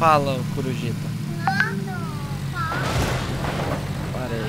Fala, Corujita. Parei.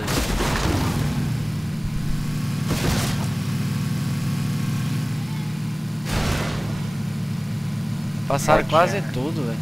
Passaram quase tudo, velho.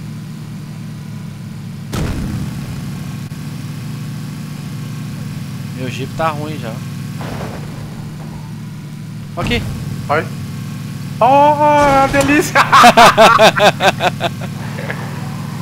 Meu Jeep tá ruim já. Ok. Olha. Oh, delícia!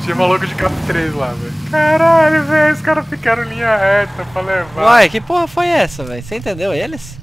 Tinha maluco de carro 3 lá, velho. Caralho, velho, os caras ficaram linha reta pra levar. Uai, que porra foi essa, velho? Você entendeu eles?